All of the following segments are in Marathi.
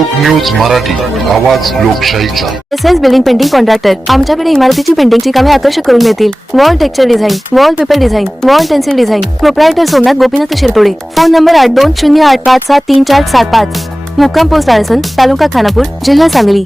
लोक न्यूज मराठी आवाज लोकशाहीचा. S S building painting contractor आमच्याकडे इमारतीची पेंटिंगची कामे आकर्षक करून मिळतील. Wall texture design wall paper design wall stencil design proprietor Somnath Gopinath Shirtode. Phone number आठ दोन शून्य आठ पाच सात तीन चार सात पाच. मुक्काम पोस्ट आळसन तालुका खानापूर जिल्हा सांगली.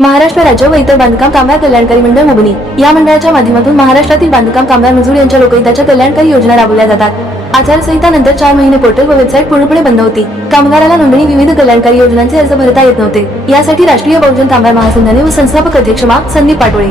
महाराष्ट्र राज्य व इतर बांधकाम कामगार कल्याणकारी मंडळ मुबनी या मंडळाच्या माध्यमातून महाराष्ट्रातील बांधकाम कामगार मजूर यांच्या लोकहिताच्या कल्याणकारी योजना राबवल्या जातात. आचारसंहिता चार महिने पोर्टल व वेबसाईट पूर्णपणे बंद होती. कामगाराला नोंदणी विविध कल्याणकारी योजनांचे अर्ज भरता येत नव्हते. यासाठी राष्ट्रीय बहुजन कामगार महासंघाने व संस्थापक अध्यक्ष मा. संदीप पाटोळे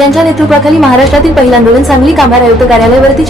यांच्या नेतृत्वाखाली महाराष्ट्रातील पहिलं आंदोलन सांगली कामगार आयुक्त कार्यालयावरती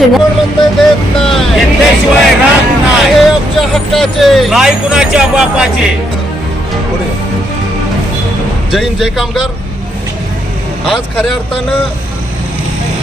पुढे. जय हिंद जय कामगार. आज खऱ्या अर्थानं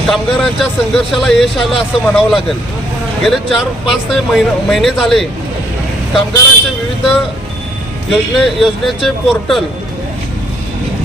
कामगारांच्या संघर्षाला यश आलं असं म्हणावं लागेल. गेले चार पाच ते महिन महिने झाले. कामगारांचे विविध योजने योजनेचे पोर्टल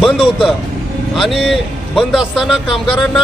बंद होतं. आणि बंद असताना कामगारांना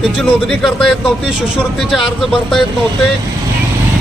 त्याची नोंदणी करता येत नव्हती शिष्यवृत्तीचे अर्ज भरता येत नव्हते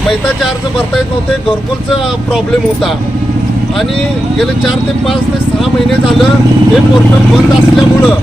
मैताचे अर्ज भरता येत नव्हते घरकुलचा प्रॉब्लेम होता. आणि गेले चार ते पाच ते सहा महिने झालं हे पोर्टल बंद असल्यामुळं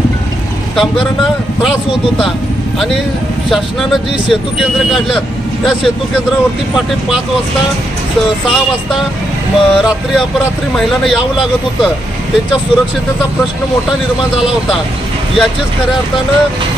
कामगारांना त्रास होत होता. आणि शासनानं जी सेतू केंद्र काढल्यात त्या सेतू केंद्रावरती पाटे पाच वाजता स- सहा वाजता म, रात्री अपरात्री महिलांना यावं लागत होतं. त्यांच्या सुरक्षिततेचा प्रश्न मोठा निर्माण झाला होता. याचीच खऱ्या अर्थानं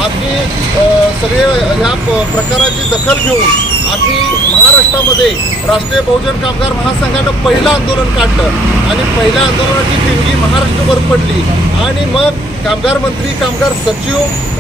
आम्ही सगळे ह्या प- प्रकाराची दखल घेऊन आम्ही महाराष्ट्रामध्ये राष्ट्रीय बहुजन कामगार महासंघानं पहिलं आंदोलन काढलं. आणि पहिल्या आंदोलनाची ठिणगी महाराष्ट्रभर पडली. आणि मग कामगार मंत्री कामगार सचिव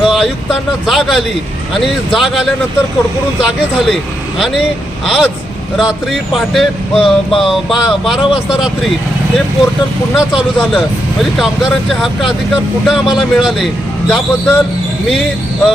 आयुक्तांना जाग आली. आणि जाग आल्यानंतर कडकडून जागे झाले. आणि आज रात्री पहाटे बा- बा- बारा वाजता रात्री हे पोर्टल पुन्हा चालू झालं. म्हणजे कामगारांचे हक्क अधिकार पुन्हा आम्हाला मिळाले. ज्याबद्दल मी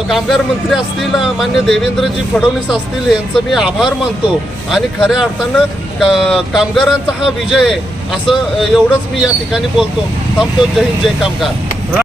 कामगार मंत्री असतील मान्य देवेंद्रजी फडणवीस असतील यांचं मी आभार मानतो. आणि खऱ्या अर्थानं का कामगारांचा हा विजय आहे असं एवढंच मी या ठिकाणी बोलतो. थांबतो. जय हिंद जय कामगार.